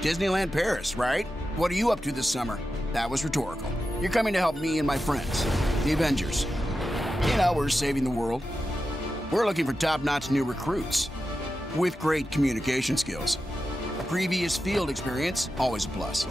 Disneyland Paris, right? What are you up to this summer? That was rhetorical. You're coming to help me and my friends, the Avengers. You know, we're saving the world. We're looking for top notch new recruits with great communication skills. Previous field experience, always a plus.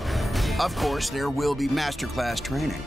Of course, there will be masterclass training.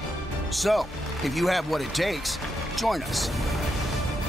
So, if you have what it takes, join us.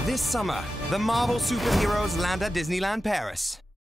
This summer, the Marvel superheroes land at Disneyland Paris.